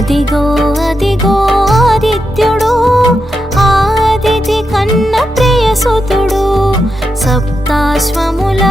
అదిగో అదిగో ఆదిత్యుడు ఆదితి కన్న ప్రియసుతుడు సప్తాశ్వముల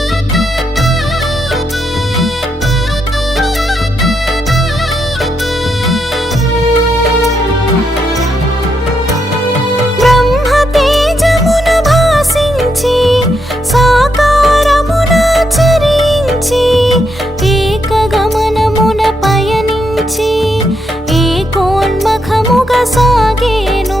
సాగేను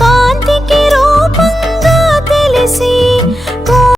కాంతికి రూపంగా తెలిసి